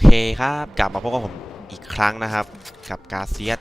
โอเคครับกลับมาพบกับผมอีกครั้งนะครับ กับกาเซียส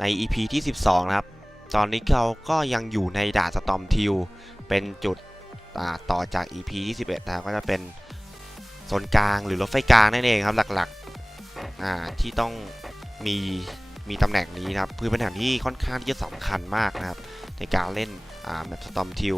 ใน EP ที่ 12 นะครับ ตอนนี้เราก็ยังอยู่ในด่านสตอมทิว เป็นจุดต่อจาก EP ที่11นะก็จะเป็นโซนกลางหรือรถไฟกลางนั่นเองครับหลักๆที่ต้องมีมีตำแหน่งนี้นะครับคือเป็นตำแหน่งที่ค่อนข้างที่จะสำคัญมากนะครับ ในการเล่นแบบสตอมทิว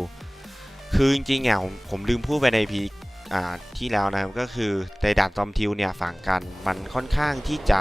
คือจริงๆเนี่ยผมผมลืมพูดไปใน EP ที่แล้วนะครับก็คือในด่านซอมทิวเนี่ยฝั่งกันมันค่อนข้างที่จะ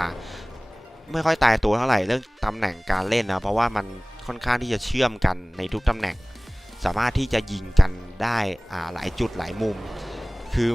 ไม่ค่อยตายตัวเท่าไหร่เรื่องตำแหน่งการเล่นนะเพราะว่ามันค่อนข้างที่จะเชื่อมกันในทุกตำแหน่ง สามารถที่จะยิงกันได้หลายจุดหลายมุม คือ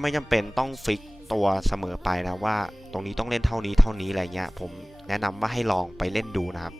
ไม่จำเป็นต้องฟิกตัวเสมอไปนะว่าตรงนี้ต้องเล่นเท่านี้เท่านี้อะไรเงี้ยผมแนะนำว่าให้ลองไปเล่นดูนะครับ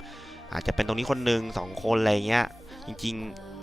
อาจจะเป็นตรงนี้คนหนึ่งสองคนอะไรเงี้ยจริง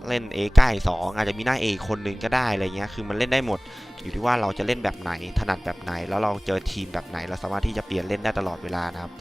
เล่น A ใกล้2อาจจะมีหน้า A คนหนึ่งก็ได้อะไรเงี้ยคือมันเล่นได้หมด อยู่ที่ว่าเราจะเล่นแบบไหนถนัดแบบไหน แล้วเราเจอทีมแบบไหน เราสามารถที่จะเปลี่ยนเล่นได้ตลอดเวลานะครับ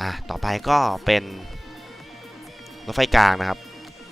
อะต่อไปก็เป็นรถไฟกลางนะครับ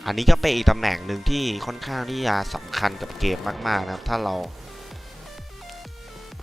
อันนี้ก็เป็นอีกตำแหน่งหนึ่งที่ค่อนข้างที่จะสำคัญกับเกมมากๆนะครับ ถ้าเรา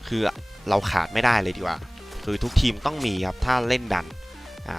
คือเราขาดไม่ได้เลยดีกว่า คือทุกทีมต้องมีครับถ้าเล่นดัน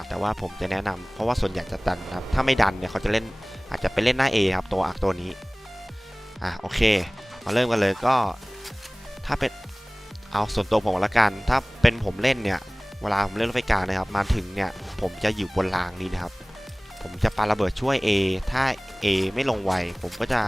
แต่ว่าผมจะแนะนำเพราะว่าส่วนใหญ่จะดันนะครับถ้าไม่ดันเนี่ยเขาจะเล่นอาจจะไปเล่นหน้า A ครับตัวอักตัวนี้อะโอเค มาเริ่มกันเลยก็ถ้าเป็นเอาส่วนตัวผมละกัน ถ้าเป็นผมเล่นเนี่ยเวลาผมเล่นรถไฟกลางนะครับมาถึงเนี่ยผมจะอยู่บนรางนี้นะครับ ผมจะปาระเบิดช่วย A ถ้า A ไม่ลงไวผมก็จะ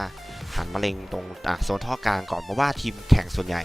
หันมาเล็งตรงโซนท่อกลางก่อนเพราะว่าทีมแข่งส่วนใหญ่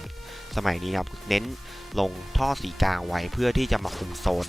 สมัยนี้นะครับเน้นลงท่อสีกลางไว้เพื่อที่จะมาคุมโซน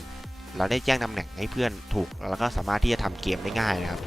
เราได้แจ้งตำแหน่งให้เพื่อนถูก แล้วก็สามารถที่จะทำเกมได้ง่ายนะครับ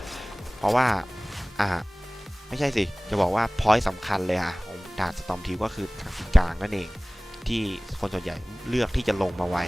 เพราะว่าอ่าไม่ใช่สิ จะบอกว่าพอยต์สำคัญเลยอะของด่านสตอมทีก็คือทางกลางนั่นเอง ที่คนส่วนใหญ่เลือกที่จะลงมาไว้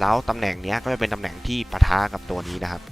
แล้วตำแหน่งนี้ก็จะเป็นตำแหน่งที่ปะทะกับตัวนี้นะครับ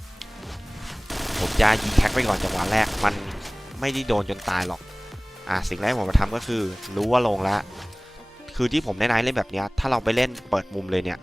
ผมจะยิงแท็กไปก่อนจังหวะแรกมันไม่ได้โดนจนตายหรอก อ่าสิ่งแรกผมมาทำก็คือรู้ว่าลงแล้ว คือที่ผมแนะนำเล่นแบบนี้ถ้าเราไปเล่นเปิดมุมเลยเนี่ย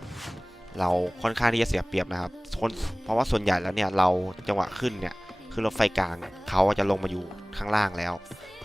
เราค่อนข้างที่จะเสียเปรียบนะครับคนเพราะว่าส่วนใหญ่แล้วเนี่ยเราจังหวะขึ้นเนี่ยขึ้นรถไฟกลางเขาจะลงมาอยู่ข้างล่างแล้ว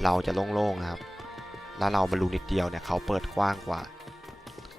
เราจะโล่งๆนะครับ แล้วเราบรรลุนิดเดียวเนี่ยเขาเปิดกว้างกว่า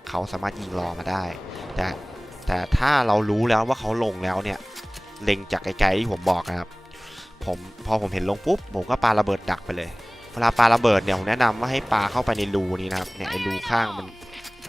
เขาสามารถยิงรอมาได้ แต่แต่ถ้าเรารู้แล้วว่าเขาลงแล้วเนี่ยเล็งจากไกลๆที่ผมบอกนะครับ ผมพอผมเห็นลงปุ๊บผมก็ปาระเบิดดักไปเลยเวลาปาระเบิดเนี่ยผมแนะนำว่าให้ปาเข้าไปในรูนี้นะครับเนี่ยไอ้รูข้างมัน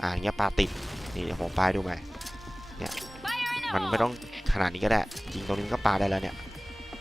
อ่าอย่างเงี้ยปาติดนี่ผมปาดูไหม มันไม่ต้องขนาดนี้ก็ได้จริงตรงนี้มันก็ปาได้แล้วเนี่ย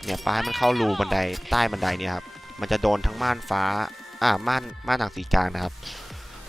เนี่ยปาให้มันเข้ารูบันไดใต้บันไดเนี่ยครับมันจะโดนทั้งม่านฟ้าอ่าม่านม่านทางสีกลางนะครับ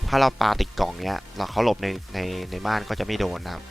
ถ้าเราปาติดกล่องเนี้ยเราเขาหลบในในในม่านก็จะไม่โดนนะครับ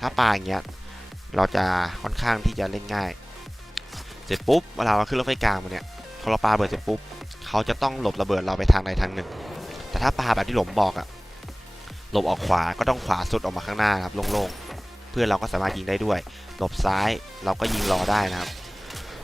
ถ้าปาอย่างเงี้ยเราจะค่อนข้างที่จะเล่นง่าย เสร็จปุ๊บเวลาเราขึ้นรถไฟกลางมาเนี่ยพอเราปาระเบิดเสร็จปุ๊บเขาจะต้องหลบระเบิดเราไปทางใดทางหนึ่ง แต่ถ้าปาแบบที่หลมบอกอะหลบออกขวาก็ต้องขวาสุดออกมาข้างหน้าครับโล่งๆเพื่อนเราก็สามารถยิงได้ด้วย หลบซ้ายเราก็ยิงรอได้นะครับ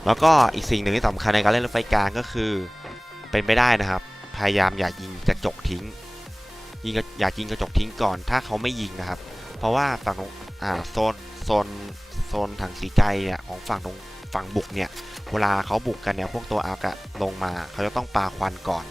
แล้วก็อีกสิ่งหนึ่งที่สำคัญในการเล่นรถไฟกลางก็คือเป็นไปได้นะครับ พยายามอย่ายิงกระจกทิ้ง ยิงกระอย่ายิงกระจกทิ้งก่อนถ้าเขาไม่ยิงนะครับ เพราะว่าฝั่งองอ่าโซนโซนโซนทางสีไกลเนี่ยของฝั่งตรงฝั่งบุกเนี่ยเวลาเขาบุกกันเนี่ยพวกตัวอาร์กลงมา เขาจะต้องปาควันก่อน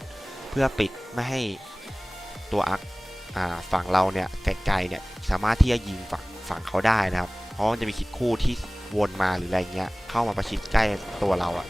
เพื่อปิดไม่ให้ตัวอาร์ก ฝั่งเราเนี่ยไกลๆเนี่ยสามารถที่จะยิงฝั่งฝั่งเขาได้นะครับ เพราะมันจะมีคิดคู่ที่วนมาหรืออะไรเงี้ยเข้ามาประชิดใกล้ตัวเราอะ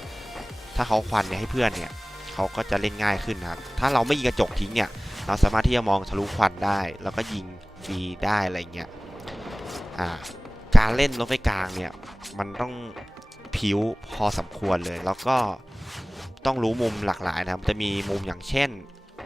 ถ้าเขาควันเนี่ยให้เพื่อนเนี่ยเขาก็จะเล่นง่ายขึ้นนะครับ ถ้าเราไม่ยิงกระจกทิ้งเนี่ย เราสามารถที่จะมองทะลุควันได้ แล้วก็ยิงฟรีได้อะไรเงี้ยการเล่นรถไฟกลางเนี่ยมันต้องผิวพอสมควรเลย แล้วก็ต้องรู้มุมหลากหลายนะครับจะมีมุมอย่างเช่น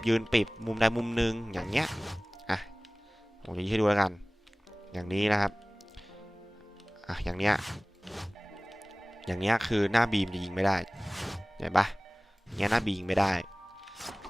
ยืนปิดมุมใดมุมหนึ่งอย่างเงี้ย ผมจะชี้ให้ดูแล้วกัน อย่างนี้นะครับอะอย่างเนี้ยอย่างเนี้ยคือหน้าบีมจะยิงไม่ได้เห็นปะอย่างเงี้ยหน้าบียิงไม่ได้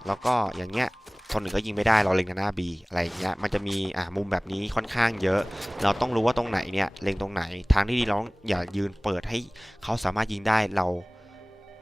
แล้วก็อย่างเงี้ยคนหนึ่งก็ยิงไม่ได้เราเล็งกันหน้าบีอะไรอย่างเงี้ยมันจะมีอะมุมแบบนี้ค่อนข้างเยอะ เราต้องรู้ว่าตรงไหนเนี่ยเล็งตรงไหนทางที่ดีเราต้องอย่ายืนเปิดให้เขาสามารถยิงได้เรา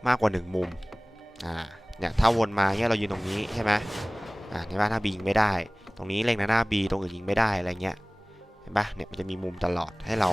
มากกว่าหนึ่งมุมอ่าเนี่ยถ้าวนมาเนี่ยเรายืนตรงนี้ใช่ไหมอ่าในบ้านหน้าบียิงไม่ได้ ตรงนี้เล็งหน้าบีตรงอื่นยิงไม่ได้อะไรเงี้ยเห็นปะเนี่ยมันจะมีมุมตลอดให้เรา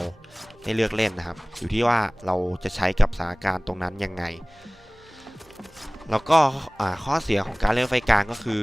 ได้เลือกเล่นนะครับ อยู่ที่ว่าเราจะใช้กับสถานการณ์ตรงนั้นยังไง แล้วก็ข้อเสียของการเล่นไฟกลางก็คือ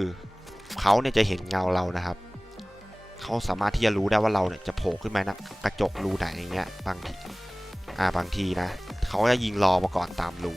เขาเนี่ยจะเห็นเงาเรานะครับเขาสามารถที่จะรู้ได้ว่าเราเนี่ยจะโผล่ขึ้นมานะกระจกรูไหนอย่างเงี้ยบางทีอ่าบางทีนะเขาจะยิงรอมาก่อนตามรู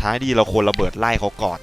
ท้ายดีเราควรระเบิดไล่เขาก่อน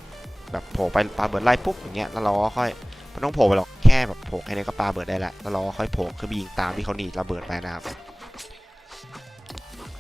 แบบโผล่ไปปลาเบิดไล่ปุ๊บอย่างเงี้ยแล้วเราก็ค่อยไม่ต้องโผล่ไปหรอกแค่แบบโผล่แค่นี้ก็ปาระเบิดได้ละแล้วเราก็ค่อยโผล่ขึ้นไปยิงตามที่เขาหนีระเบิดไปนะครับ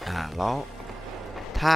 อ่าแล้วถ้า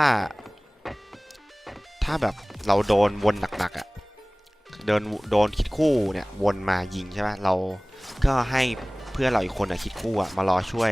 ถ้าแบบเราโดนวนหนักๆอะ่ะเดินโดนคิดคู่เนี่ยวนมายิงใช่ไหมเราก็ให้เพื่อนเราอีกคนอะคิดคู่อะมารอช่วย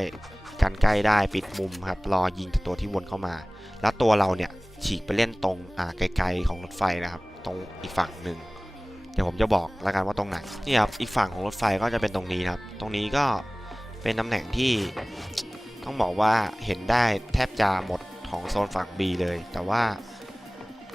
กันใกล้ได้ปิดมุมครับรอยิงต,ตัวที่วนเข้ามา แล้วตัวเราเนี่ยฉีกไปเล่นตรงอ่าไกลๆของรถไฟนะครับ ตรงอีกฝั่งหนึ่งเดี๋ยวผมจะบอกล้วกันว่าตรงไหนนี่ครับอีกฝั่งของรถไฟก็จะเป็นตรงนี้ครับ ตรงนี้ก็เป็นตำแหน่งที่ต้องบอกว่าเห็นได้แทบจะหมดของโซนฝั่ง B เลย แต่ว่า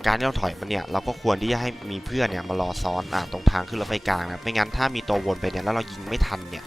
การที่เราถอยมันเนี่ยเราก็ควรที่จะให้มีเพื่อนเนี่ยมารอซ้อนอ่าตรงทางขึ้นรถไฟกลางนะไม่งั้นถ้ามีตัววนไปเนี่ยแล้วเรายิงไม่ทันเนี่ย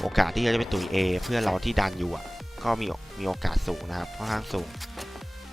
โอกาสที่จะไปตุย A เพื่อนเราที่ดันอยู่อะก็มีมีโอกาสสูงนะครับค่อนข้างสูง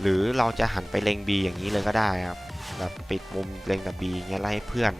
หรือเราจะหันไปเล็ง B อย่างนี้เลยก็ได้ครับ แบบปิดมุมเล็งแต่ B เงี้ยไล่ให้เพื่อน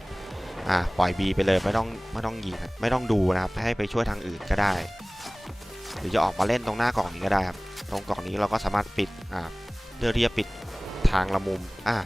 อ่าปล่อย B ไปเลยไม่ต้องไม่ต้องยิงไม่ต้องดูนะครับให้ไปช่วยทางอื่นก็ได้ หรือจะออกมาเล่นตรงหน้ากล่องนี้ก็ได้ครับตรงกล่องนี้เราก็สามารถปิดอ่าเพื่อที่จะปิดทางละมุมอ่า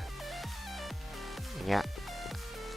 อย่างเงี้ย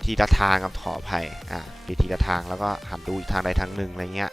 ทีละทางกับขออภัยอ่าปิดทีละทางแล้วก็หันดูอีกทางใดทางหนึ่งอะไรเงี้ย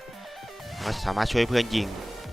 ก็สามารถช่วยเพื่อนยิง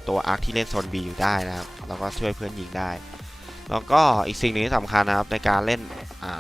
ตัวอาร์คที่เล่นโซน B อยู่ได้นะครับแล้วก็ช่วยเพื่อนยิงได้ แล้วก็อีกสิ่งหนึ่งที่สำคัญนะครับในการเล่น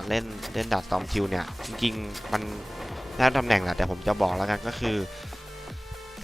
เล่นเล่นดัดซอมคิวเนี่ย จริงๆ มันน่าตำแหน่งแหละแต่ผมจะบอกแล้วกันก็คือ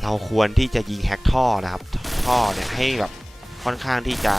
เราควรที่จะยิงแฮกท่อนะครับ ท่อเนี่ยให้แบบค่อนข้างที่จะ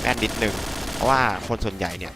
แม่นนิดนึงเพราะว่าคนส่วนใหญ่เนี่ย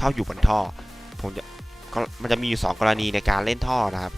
ชอบอยู่บนท่อ ผมจะมันจะมีอยู่สองกรณีในการเล่นท่อนะครับ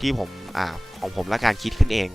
ที่ผมอ่าของผมและการคิดขึ้นเอง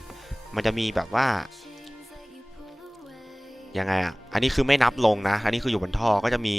มันจะมีแบบว่า ยังไงอะ อันนี้คือไม่นับลงนะ อันนี้คืออยู่บนท่อก็จะมี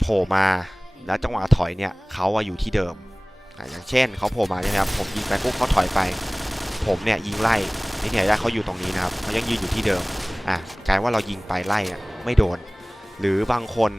โผล่มา แล้วจังหวะถอยเนี่ยเขาอะอยู่ที่เดิม อย่างเช่นเขาโผล่มาเนี่ยนะครับ ผมยิงไปปุ๊บเขาถอยไป ผมเนี่ยยิงไล่นี่เนี่ยได้เขาอยู่ตรงนี้นะครับเขายังยืนอยู่ที่เดิม อะกลายว่าเรายิงไปไล่อะไม่โดน หรือบางคน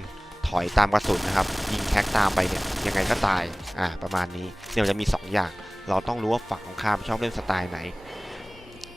ถอยตามกระสุนนะครับ ยิงแท็กตามไปเนี่ยยังไงก็ตาย อะประมาณนี้เนี่ยจะมี 2 อย่าง เราต้องรู้ว่าฝั่งของข้ามชอบเล่นสไตล์ไหน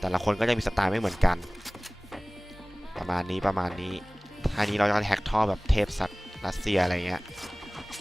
แต่ละคนก็จะมีสไตล์ไม่เหมือนกัน ประมาณนี้ประมาณนี้ท่านี้เราจะแท็กท่อแบบเทพสัตว์รัสเซียอะไรเงี้ย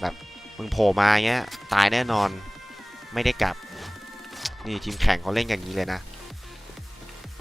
แบบมึงโผล่มาเงี้ยตายแน่นอนไม่ได้กลับ นี่ทีมแข่งเขาเล่นอย่างนี้เลยนะ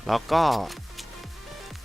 แล้วก็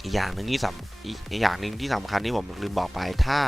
อีกอย่างหนึ่งที่สำอีกอีกอย่างหนึ่งที่สำคัญที่ผมลืมบอกไปถ้า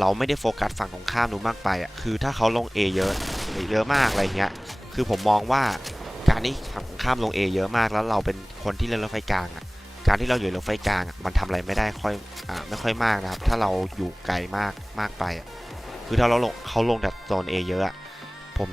เราไม่ได้โฟกัสฝั่งของข้ามดูมากไปอะคือถ้าเขาลง A เยอะเยอะมากอะไรเงี้ย คือผมมองว่าการที่ฝั่งของข้ามลง A เยอะมากแล้วเราเป็นคนที่เล่นรถไฟกลางอะ การที่เราอยู่รถไฟกลางมันทำอะไรไม่ได้ค่อยอไม่ค่อยมากนะครับ ถ้าเราอยู่ไกลมากมากไป คือถ้าเราลงเขาลงแต่โซน A เยอะผม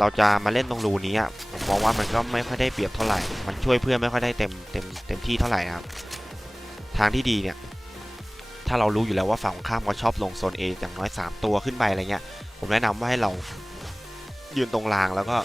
เราจะมาเล่นตรงรูนี้ผมมองว่ามันก็ไม่ค่อยได้เปรียบเท่าไหร่ มันช่วยเพื่อนไม่ค่อยได้เต็มเต็มเต็มที่เท่าไหร่ครับ ทางที่ดีเนี่ย ถ้าเรารู้อยู่แล้วว่าฝั่งข้ามเขาชอบลงโซน A อย่างน้อย 3 ตัวขึ้นไปอะไรเงี้ย ผมแนะนำว่าให้เรายืนตรงรางแล้วก็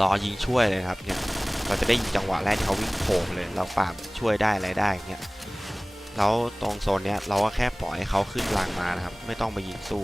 รอยิงช่วยเลยครับเนี่ย เราจะได้ยิงจังหวะแรกที่เขาวิ่งโผล่เลย เราปราบช่วยได้อะไรได้อย่างเงี้ยแล้วตรงโซนเนี้ยเราก็แค่ปล่อยให้เขาขึ้นรางมานะครับ ไม่ต้องไปยิงสู้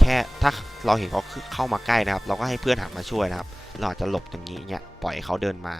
แค่ถ้าเราเห็นเขาเข้ามาใกล้นะครับ เราก็ให้เพื่อนหันมาช่วยนะครับ เราอาจจะหลบตรงนี้เงี้ยปล่อยเขาเดินมา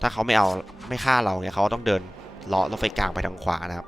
ถ้าเขาไม่เอาไม่ฆ่าเราเนี่ยเขาก็ต้องเดินเลาะรถไฟกลางไปทางขวานะครับ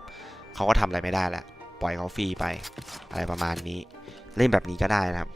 เขาก็ทำอะไรไม่ได้แหละปล่อยเขาฟรีไป อะไรประมาณนี้ เล่นแบบนี้ก็ได้นะครับ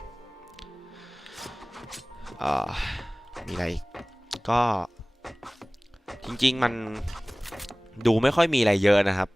มีอะไร ก็จริงๆมันดูไม่ค่อยมีอะไรเยอะนะครับ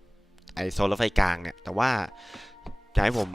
ไอโซนรถไฟกลางเนี่ย แต่ว่าอยากให้ผม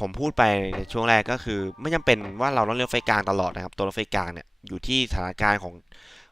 ผมพูดไปในช่วงแรกก็คือ ไม่จำเป็นว่าเราต้องเลือกไฟกลางตลอดนะครับ ตัวรถไฟกลางเนี่ยอยู่ที่สถานการณ์ของ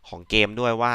ของเกมด้วยว่า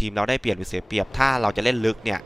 ทีมเราได้เปรียบหรือเสียเปรียบ ถ้าเราจะเล่นลึกเนี่ย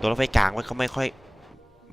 ตัวรถไฟกลางมันก็ไม่ค่อย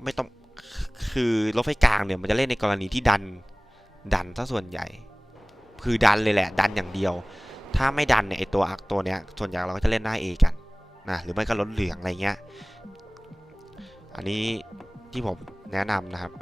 ไม่ต้องคือรถไฟกลางเนี่ยมันจะเล่นในกรณีที่ดันดันซะส่วนใหญ่ คือดันเลยแหละ ดันอย่างเดียว ถ้าไม่ดันเนี่ยไอตัวอักตัวเนี้ยส่วนใหญ่เราก็จะเล่นหน้า A กันนะหรือไม่ก็รถเหลืองอะไรเงี้ยอันนี้ที่ผมแนะนำนะครับ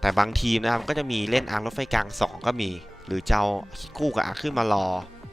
แต่บางทีมนะครับก็จะมีเล่นอาร์รถไฟกลาง 2 ก็มี หรือจะเอาคู่กับอาร์ขึ้นมารอ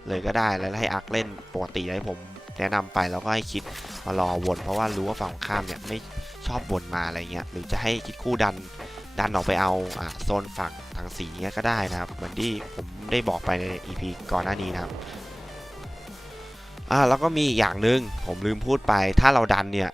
เลยก็ได้แล้วให้อาร์เล่นปกติให้ผมแนะนำไปแล้วก็ให้คิดมารอวนเพราะว่ารู้ว่าฝั่งข้ามเนี่ยไม่ชอบวนมาอะไรเงี้ยหรือจะให้คิดคู่ดัน ดันออกไปเอาอ่าโซนฝั่งทางสีเงี้ยก็ได้นะครับ เหมือนที่ผมได้บอกไปใน EP ก่อนหน้านี้นะครับอ่าแล้วก็มีอย่างหนึ่งผมลืมพูดไป ถ้าเราดันเนี่ย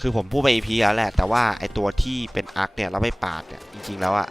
คือผมพูดไป EP แล้วแหละ แต่ว่าไอตัวที่เป็นอาร์คเนี่ยเราไปปาดเนี่ยจริงๆแล้วอะ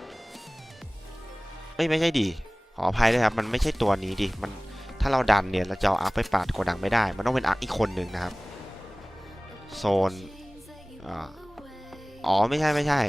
ไม่ไม่ใช่ดิขออภัยด้วยครับ มันไม่ใช่ตัวนี้ดิมันถ้าเราดันเนี่ยเราจะเอาอาร์คไปปาดโกดังไม่ได้ มันต้องเป็นอาร์คอีกคนหนึ่งนะครับโซนอ๋อไม่ใช่ไม่ใช่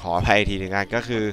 ขออภัยทีหนึ่งกันก็คือ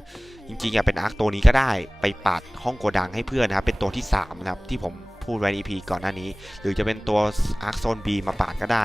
จริงๆอะเป็นอาร์คตัวนี้ก็ได้ไปปาดห้องโกดังให้เพื่อนนะครับ เป็นตัวที่ 3 นะครับ ที่ผมพูดไว้ใน EP ก่อนหน้านี้ หรือจะเป็นตัวอาร์คโซน B มาปาดก็ได้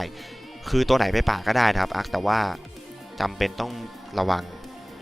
คือตัวไหนไปปาดก็ได้นะครับอาร์คแต่ว่าจำเป็นต้องระวัง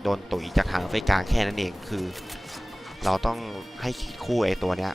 โดนตุ๋ยจากทางไฟกลางแค่นั้นเองคือ เราต้องให้ขีดคู่ไอ้ตัวเนี้ย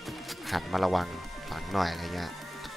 หันมาระวังหลังหน่อยอะไรเงี้ย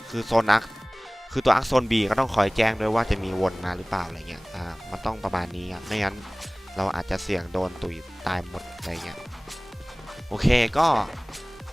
คือโซนอาร์คคือตัวอาร์คโซน B ก็ต้องคอยแจ้งด้วยว่าจะมีวนมาหรือเปล่าอะไรเงี้ย อ่า มันต้องประมาณนี้ครับไม่งั้น เราอาจจะเสี่ยงโดนตุยตายหมดอะไรเงี้ยโอเคก็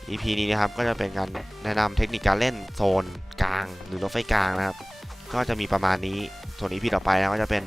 EP นี้นะครับก็จะเป็นการแนะนำเทคนิคการเล่นโซนกลางหรือรถไฟกลางนะครับ ก็จะมีประมาณนี้ส่วน EP ต่อไปนะก็จะเป็น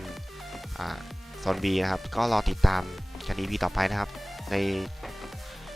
โซน B นะครับ ก็รอติดตามกัน EP ต่อไปนะครับ ใน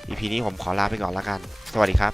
EP นี้ผมขอลาไปก่อนแล้วกัน สวัสดีครับ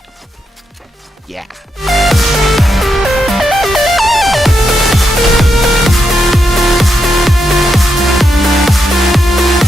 yeah